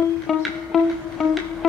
Thank you.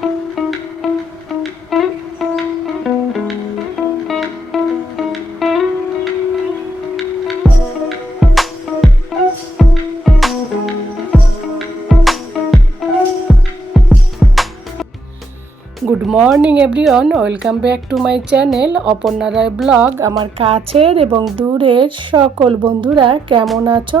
Good morning everyone welcome back to my channel Aparna Roy blog আমার কাছের এবং দূরের সকল বন্ধুরা কেমন আছো?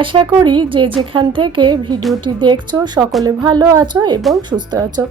আশা করি যে যেখান থেকে ভিডিওটি দেখছ, সকলে ভালো আছো এবং সুস্থ আছো।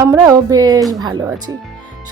আমরাও বেশ ভালো আছি।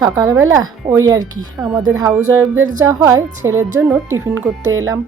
সকালবেলা ওই আর কি, আমাদের হাউস ওয়াইফদের যা হয়, ছেলের জন্য টিফিন করতে এলাম।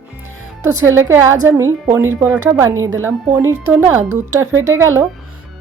তো ছেলেকে আজ আমি পনির পরোটা বানিয়ে দিলাম। পনির তো না, দুধটা ফেটে গেল।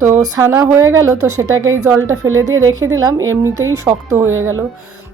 তো ছানা হয়ে গেল, তো সেটাকে এই জলটা ফেলে দিয়ে রেখে দিলাম, এমনিতেই শক্ত হয়ে গেল।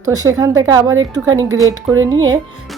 তো সেখান থেকে আবার একটুখানি গ্রেট করে নিয়ে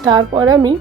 তারপর আমি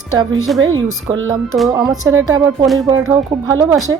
স্টাফ হিসেবে ইউজ করলাম। তো আমার ছেলেটা আবার পনির পরোটাও খুব ভালোবাসে,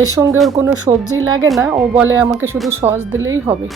এর সঙ্গে ওর কোনো সবজি লাগে না, ও বলে আমাকে শুধু সস দিলেই হবে।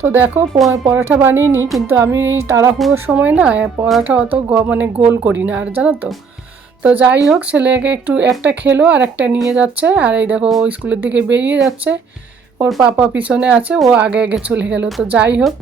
তো দেখো পরোটা বানিয়ে নিই, কিন্তু আমি তাড়াহুড়োর সময় না পরোটা অত মানে গোল করি না, আর জানো তো? তো যাই হোক, ছেলেকে একটু একটা খেলো আর একটা নিয়ে যাচ্ছে। আর এই দেখো, ও স্কুলের দিকে বেরিয়ে যাচ্ছে। ওর পাপা পিছনে আছে, ও আগে আগে চলে গেল। তো যাই হোক,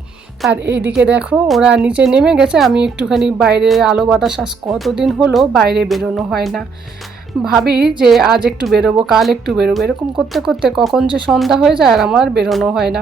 আর এইদিকে দেখো, ওরা নিচে নেমে গেছে। আমি একটুখানি বাইরে, আলো বাতাস কতদিন হলো বাইরে বেরোনো হয় না। ভাবি যে আজ একটু বেরোবো, কাল একটু বেরোবো। এরকম করতে করতে কখন যে সন্ধ্যা হয়ে যায় আর আমার বেরোনো হয় না।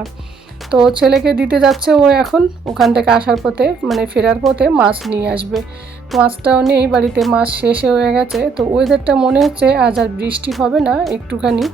তো ছেলেকে দিতে যাচ্ছে ও এখন ওখান থেকে আসার পথে মানে ফেরার পথে মাছ নিয়ে আসবে। মাছটাও নেই, বাড়িতে মাছ শেষ হয়ে গেছে। তো ওয়েদারটা মনে হচ্ছে আজ আর বৃষ্টি হবে না, একটুখানি।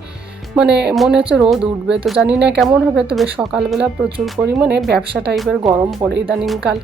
মানে মনে হচ্ছে রোদ উঠবে, তো জানি না কেমন হবে, তবে সকালবেলা প্রচুর পরিমাণে ব্যবসা টাইপের গরম পড়ে, ইদানিংকাল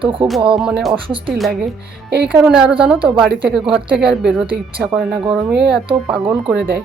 তো খুব মানে অস্বস্তি লাগে। এই কারণে আরও জানো তো, বাড়ি থেকে ঘর থেকে আর বেরোতে ইচ্ছা করে না, গরমে এত পাগল করে দেয়।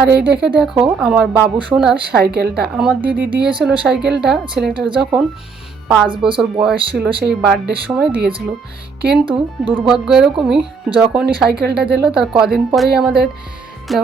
আর এই দেখে দেখো, আমার বাবু সোনার সাইকেলটা, আমার দিদি দিয়েছিল সাইকেলটা, ছেলেটার যখন পাঁচ বছর বয়স ছিল, সেই বার্থডের সময় দিয়েছিল। কিন্তু দুর্ভাগ্য এরকমই, যখনই সাইকেলটা দিল, তার কদিন পরেই আমাদের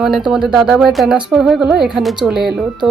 মানে তোমাদের দাদাভাই ট্রান্সফার হয়ে গেলো, এখানে চলে এলো। তো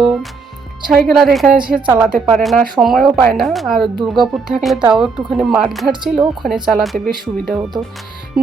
সাইকেল আর এখানে সে চালাতে পারে না, সময়ও পায় না। আর দুর্গাপুর থাকলে তাও একটুখানি মাঠঘাট ছিল, ওখানে চালাতে বেশ সুবিধা হতো।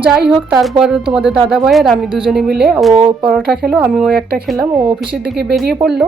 যাই হোক, তারপর তোমাদের দাদাভাই আর আমি দুজনে মিলে, ও পরোটা খেলো আমি ও একটা খেলাম, ও অফিসের দিকে বেরিয়ে পড়ল।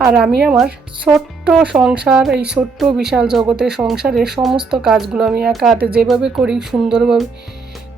আর আমি আমার ছোট্ট সংসার, এই ছোট্ট বিশাল জগতের সংসারের সমস্ত কাজগুলো আমি একা হাতে যেভাবে করি, সুন্দরভাবে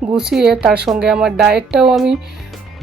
গুছিয়ে, তার সঙ্গে আমার ডায়েটটাও আমি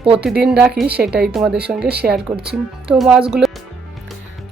প্রতিদিন রাখি, সেটাই তোমাদের সঙ্গে শেয়ার করছি। তো মাছগুলো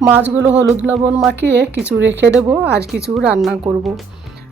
মাছগুলো হলুদ লবণ মাখিয়ে কিছু রেখে দেবো আর কিছু রান্না করব।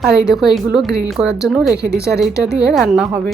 আর এই দেখো, এইগুলো গ্রিল করার জন্য রেখে দিচ্ছি আর এইটা দিয়ে রান্না হবে।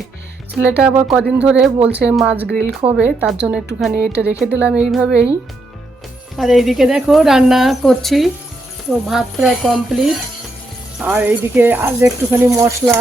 ছেলেটা আবার কদিন ধরে বলছে মাছ গ্রিল খাবে তার জন্য একটুখানি এটা রেখে দিলাম এইভাবেই। আর এইদিকে দেখো, রান্না করছি। তো ভাত প্রায় কমপ্লিট আর এইদিকে আজ একটুখানি মশলা,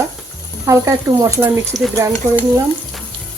হালকা একটু মশলা মিক্সিতে গ্রাইন্ড করে নিলাম।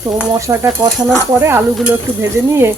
তো মশলাটা কষানোর পরে আলুগুলো একটু ভেজে নিয়ে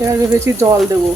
এবার ভেবেছি জল দেবো।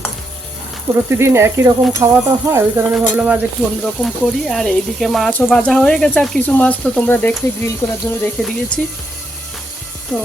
প্রতিদিন একই রকম খাওয়া তো হয়, ওই কারণে ভাবলাম আজ একটু অন্যরকম করি। আর এইদিকে মাছও ভাজা হয়ে গেছে, আর কিছু মাছ তো তোমরা দেখতে গ্রিল করার জন্য রেখে দিয়েছি। তো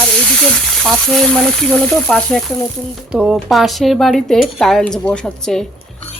আর এইদিকে পাশে মানে কি তো পাশে একটা নতুন, তো পাশের বাড়িতে টাইলস বসাচ্ছে।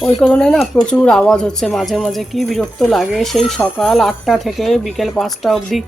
ওই কারণে না প্রচুর আওয়াজ হচ্ছে, মাঝে মাঝে কি বিরক্ত লাগে। সেই সকাল আটটা থেকে বিকেল পাঁচটা অবধি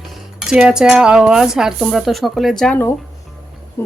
চেয়া চেয়া আওয়াজ, আর তোমরা তো সকলে জানো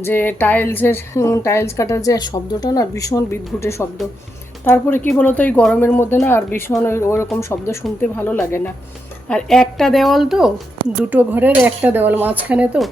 যে টাইলসের টাইলস কাটার যে শব্দটা না, ভীষণ বিদ্যুটের শব্দ। তারপরে কি বলতো, এই গরমের মধ্যে না আর ভীষণ ওই, ওরকম শব্দ শুনতে ভালো লাগে না। আর একটা দেওয়াল তো, দুটো ঘরের একটা দেওয়াল মাঝখানে তো,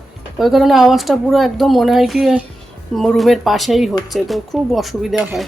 ওই কারণে আওয়াজটা পুরো একদম মনে হয় কি রুমের পাশেই হচ্ছে, তো খুব অসুবিধা হয়।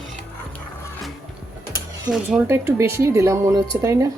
তো ঝোলটা একটু বেশিই দিলাম মনে হচ্ছে, তাই না?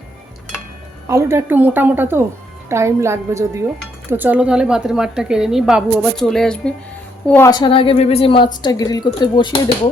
আলুটা একটু মোটা মোটা তো টাইম লাগবে যদিও। তো চলো তাহলে ভাতের মাঠটা কেড়ে নিই, বাবু আবার চলে আসবে। ও আসার আগে ভেবেছি মাছটা গ্রিল করতে বসিয়ে দেবো,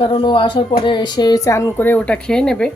কারণ ও আসার পরে এসে চান করে ওটা খেয়ে নেবে,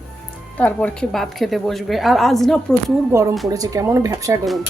তারপর খেয়ে ভাত খেতে বসবে। আর আজ না প্রচুর গরম পড়েছে, কেমন ব্যবসা গরম।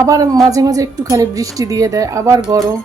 আবার মাঝে মাঝে একটুখানি বৃষ্টি দিয়ে দেয়, আবার গরম।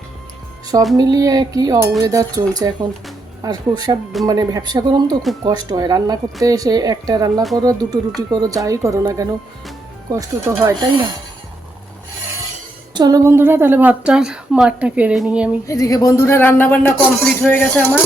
সব মিলিয়ে কি ওয়েদার চলছে এখন। আর খুব সব মানে ব্যবসা গরম তো খুব কষ্ট হয়। রান্না করতে এসে একটা রান্না করো, দুটো রুটি করো, যাই করো না কেন, কষ্ট তো হয়, তাই না? চলো বন্ধুরা, তাহলে ভাতটার মাঠটা কেড়ে নিই আমি। এদিকে বন্ধুরা রান্না বান্না কমপ্লিট হয়ে গেছে আমার।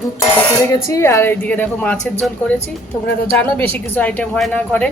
দুধ চুটো করে গেছি, আর এইদিকে দেখো মাছের ঝোল করেছি। তোমরা তো জানো, বেশি কিছু আইটেম হয় না ঘরে।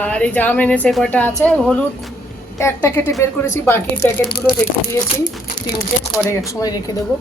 আর এই জাম এনেছে, কয়টা আছে? হলুদ একটা কেটে বের করেছি, বাকি প্যাকেটগুলো রেখে দিয়েছি। তিনটে, পরে এক সময় রেখে দেবো।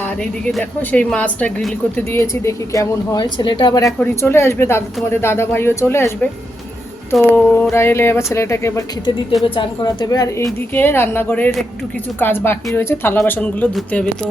আর এইদিকে দেখো, সেই মাছটা গ্রিল করতে দিয়েছি, দেখি কেমন হয়। ছেলেটা আবার এখনই চলে আসবে, দাদা তোমাদের দাদা ভাইও চলে আসবে। তো ওরা এলে এবার ছেলেটাকে এবার খেতে দিতে হবে, চান করাতে হবে। আর এইদিকে রান্নাঘরের একটু কিছু কাজ বাকি রয়েছে, থালা বাসনগুলো ধুতে হবে। তো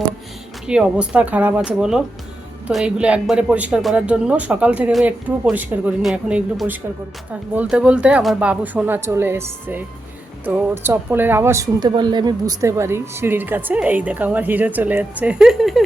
কি অবস্থা খারাপ আছে বলো? তো এইগুলো একবারে পরিষ্কার করার জন্য সকাল থেকে আমি একটু পরিষ্কার করিনি, এখন এইগুলো পরিষ্কার করব। বলতে বলতে আমার বাবু সোনা চলে এসছে। তো ওর চপ্পলের আওয়াজ শুনতে পারলে আমি বুঝতে পারি সিঁড়ির কাছে। এই দেখো আমার হিরো চলে যাচ্ছে।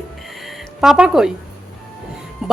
পাপা কই?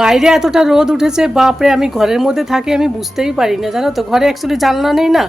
বাইরে এতটা রোদ উঠেছে, বাপরে, আমি ঘরের মধ্যে থাকি, আমি বুঝতেই পারি না। জানো তো, ঘরে অ্যাকচুয়ালি জানলা নেই না,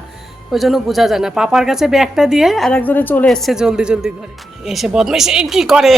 ওই জন্য বোঝা যায় না। পাপার কাছে ব্যাগটা দিয়ে আর একজনে চলে এসছে জলদি জলদি ঘরে। এসে বদমাইশ এই কী করে?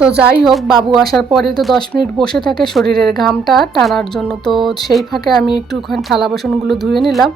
তো যাই হোক, বাবু আসার পরে তো দশ মিনিট বসে থাকে শরীরের ঘামটা টানার জন্য। তো সেই ফাঁকে আমি একটুখানি থালা বাসনগুলো ধুয়ে নিলাম।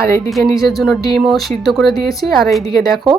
আর এইদিকে নিজের জন্য ডিমও সিদ্ধ করে দিয়েছি। আর এইদিকে দেখো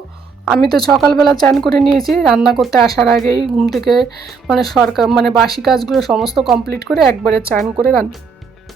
আমি তো সকালবেলা চান করে নিয়েছি, রান্না করতে আসার আগেই ঘুম থেকে মানে সরকার মানে বাসি কাজগুলো সমস্ত কমপ্লিট করে একবারে চান করে রান্না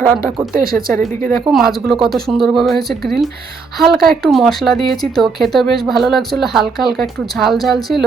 রান্না করতে এসেছে। আর এদিকে দেখো মাছগুলো কত সুন্দরভাবে হয়েছে গ্রিল হালকা একটু মশলা দিয়েছি তো, খেতে বেশ ভালো লাগছিল। হালকা হালকা একটু ঝাল ঝাল ছিল।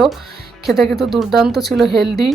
খেতে কিন্তু দুর্দান্ত ছিল হেলদি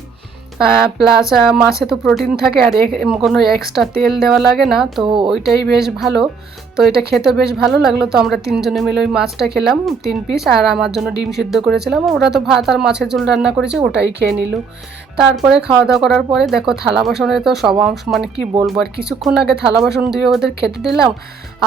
প্লাস মাছে তো প্রোটিন থাকে আর কোনো এক্সট্রা তেল দেওয়া লাগে না, তো ওইটাই বেশ ভালো। তো এটা খেতে বেশ ভালো লাগল, তো আমরা তিনজনে মিলে ওই মাছটা খেলাম, তিন পিস আর আমার জন্য ডিম সিদ্ধ করেছিলাম ওরা তো ভাত আর মাছের ঝোল রান্না করেছে, ওটাই খেয়ে নিল। তারপরে খাওয়া দাওয়া করার পরে দেখো থালা বাসনে তো সব মানে কি বলব, আর কিছুক্ষণ আগে থালা বাসন দিয়ে ওদের খেতে দিলাম,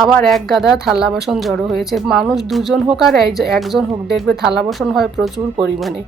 আবার এক গাদা থালা বাসন জড়ো হয়েছে। মানুষ দুজন হোক আর একজন হোক, দেখবে থালা বাসন হয় প্রচুর পরিমাণে।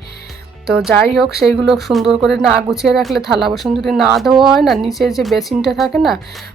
তো যাই হোক, সেইগুলো সুন্দর করে না গুছিয়ে রাখলে থালা বাসন যদি না ধোয়া হয় না, নিচে যে বেসিনটা থাকে না,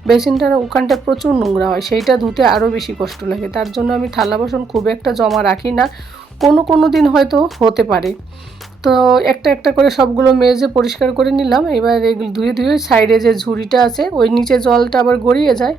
বেসিনটার ওখানটা প্রচুর নোংরা হয়, সেইটা ধুতে আরও বেশি কষ্ট লাগে। তার জন্য আমি থালা বাসন খুব একটা জমা রাখি না, কোনো কোনো দিন হয়তো হতে পারে। তো একটা একটা করে সবগুলো মেজে পরিষ্কার করে নিলাম, এবার এগুলো ধুয়ে ধুয়ে সাইডে যে ঝুড়িটা আছে, ওই নিচে জলটা আবার গড়িয়ে যায়।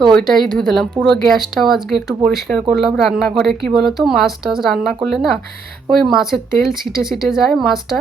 তো ওইটাই ধুয়ে দিলাম। পুরো গ্যাসটাও আজকে একটু পরিষ্কার করলাম। রান্নাঘরে কি বলো তো মাছ টাছ রান্না করলে না, ওই মাছের তেল ছিটে ছিটে যায় মাছটা।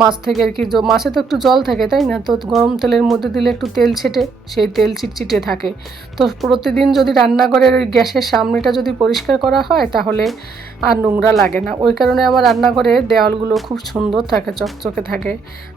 মাছ থেকে আর কি মাছে তো একটু জল থাকে, তাই না? তো গরম তেলের মধ্যে দিলে একটু তেল ছেটে, সেই তেল চিটচিটে থাকে। তো প্রতিদিন যদি রান্নাঘরের ওই গ্যাসের সামনেটা যদি পরিষ্কার করা হয়, তাহলে আর নোংরা লাগে না। ওই কারণে আমার রান্নাঘরে দেওয়ালগুলো খুব সুন্দর থাকে, চকচকে থাকে।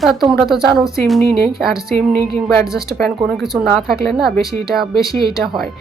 আর তোমরা তো জানো চিমনি নেই। আর চিমনি কিংবা অ্যাডজাস্ট প্যান কোনো কিছু না থাকলে না বেশি এটা বেশি এইটা হয়।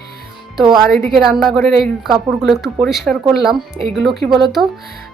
তো আর এইদিকে রান্নাঘরের এই কাপড়গুলো একটু পরিষ্কার করলাম। এইগুলো কি বলো তো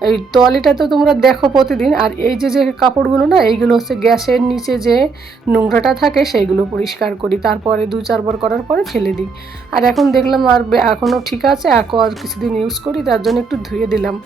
এই তোয়ালিটা তো তোমরা দেখো প্রতিদিন। আর এই যে যে কাপড়গুলো না, এইগুলো হচ্ছে গ্যাসের নিচে যে নোংরাটা থাকে, সেইগুলো পরিষ্কার করি। তারপরে দু চারবার করার পরে ফেলে দিই। আর এখন দেখলাম আর এখনও ঠিক আছে আর কিছুদিন ইউজ করি, তার জন্য একটু ধুয়ে দিলাম।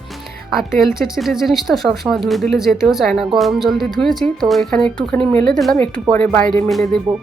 আর তেল চিটচিটে জিনিস তো সবসময় ধুয়ে দিলে যেতেও চায় না। গরম জল দিয়ে ধুয়েছি, তো এখানে একটুখানি মেলে দিলাম, একটু পরে বাইরে মেলে দেবো।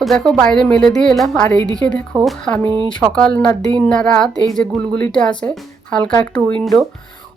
তো দেখো বাইরে মেলে দিয়ে এলাম। আর এইদিকে দেখো আমি সকাল না দিন না রাত এই যে গুলগুলিটা আছে, হালকা একটু উইন্ডো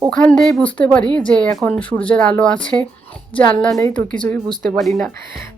ওখান দিয়েই বুঝতে পারি যে এখন সূর্যের আলো আছে, জানলা নেই তো কিছুই বুঝতে পারি না।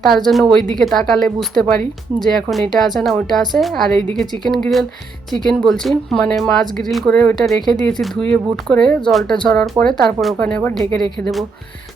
তার জন্য ওই দিকে তাকালে বুঝতে পারি যে এখন এটা আছে না ওইটা আছে। আর এইদিকে চিকেন গ্রিল, চিকেন বলছি মানে মাছ গ্রিল করে ওইটা রেখে দিয়েছি ধুয়ে বুট করে, জলটা ঝরার পরে তারপর ওখানে আবার ঢেকে রেখে দেবো।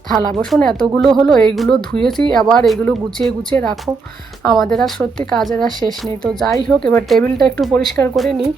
থালা বাসন এতগুলো হলো, এইগুলো ধুয়েছি, আবার এইগুলো গুছিয়ে গুছিয়ে রাখো। আমাদের আর সত্যি কাজের আর শেষ নেই। তো যাই হোক, এবার টেবিলটা একটু পরিষ্কার করে নিই।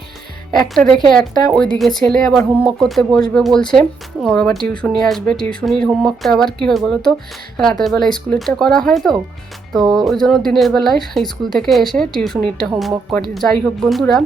একটা রেখে একটা, ওইদিকে ছেলে আবার হোমওয়ার্ক করতে বসবে বলছে। ওর আবার টিউশনি আসবে। টিউশনির হোমওয়ার্কটা আবার কী হয় বলো তো? রাতের বেলা স্কুলেরটা করা হয় তো? তো ওই জন্য দিনের বেলায় স্কুল থেকে এসে টিউশনিরটা হোমওয়ার্ক করে। যাই হোক বন্ধুরা,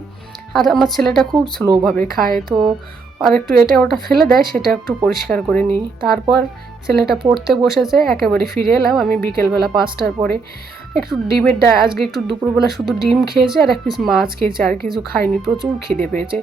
আর আমার ছেলেটা খুব স্লোভাবে খায়। তো আর একটু এটা ওটা ফেলে দেয়, সেটা একটু পরিষ্কার করে নিই। তারপর ছেলেটা পড়তে বসেছে, একেবারে ফিরে এলাম আমি বিকেলবেলা পাঁচটার পরে। একটু ডিমের ডা আজকে একটু দুপুরবেলা শুধু ডিম খেয়েছে আর এক পিস মাছ খেয়েছে, আর কিছু খাইনি, প্রচুর খিদে পেয়েছে।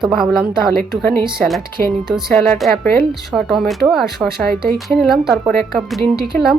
তো ভাবলাম তাহলে একটুখানি স্যালাড খেয়ে নিই। তো স্যালাড, অ্যাপেল, শ টমেটো আর শসা এটাই খেয়ে নিলাম। তারপর এক কাপ গ্রিন টি খেলাম।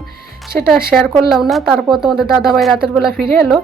সেটা শেয়ার করলাম না। তারপর তোমাদের দাদাভাই রাতের বেলা ফিরে এলো।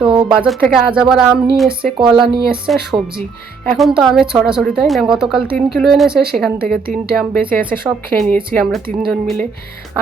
তো বাজার থেকে আজ আবার আম নিয়ে এসছে, কলা নিয়ে এসছে আর সবজি। এখন তো আমের ছড়াছড়ি, তাই না? গতকাল তিন কিলো এনেছে, সেখান থেকে তিনটে আম বেঁচে এসে সব খেয়ে নিয়েছি আমরা তিনজন মিলে।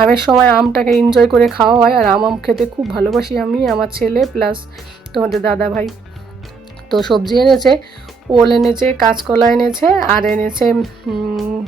আমের সময় আমটাকে এনজয় করে খাওয়া হয় আর আম আম খেতে খুব ভালোবাসি আমি, আমার ছেলে প্লাস তোমাদের দাদা ভাই। তো সবজি এনেছে, ওল এনেছে, কাঁচকলা এনেছে, আর এনেছে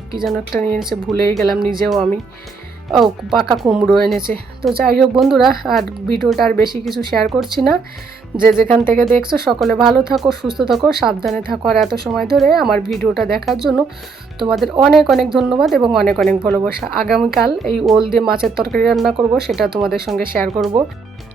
কী যেন একটা নিয়ে এনেছে, ভুলেই গেলাম নিজেও আমি। ও, পাকা কুমড়ো এনেছে। তো যাই হোক বন্ধুরা, আর ভিডিওটা আর বেশি কিছু শেয়ার করছি না। যে যেখান থেকে দেখছ, সকলে ভালো থাকো, সুস্থ থাকো, সাবধানে থাকো। আর এত সময় ধরে আমার ভিডিওটা দেখার জন্য তোমাদের অনেক অনেক ধন্যবাদ এবং অনেক অনেক ভালোবাসা। আগামীকাল এই ওল দিয়ে মাছের তরকারি রান্না করব, সেটা তোমাদের সঙ্গে শেয়ার করব।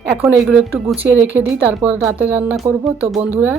এখন এইগুলো একটু গুছিয়ে রেখে দিই, তারপর রাতে রান্না করব। তো বন্ধুরা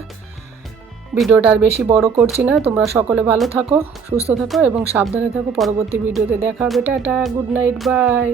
ভিডিওটা আর বেশি বড় করছি না। তোমরা সকলে ভালো থাকো, সুস্থ থাকো এবং সাবধানে থাকো। পরবর্তী ভিডিওতে দেখা হবে। Tata, good night, bye.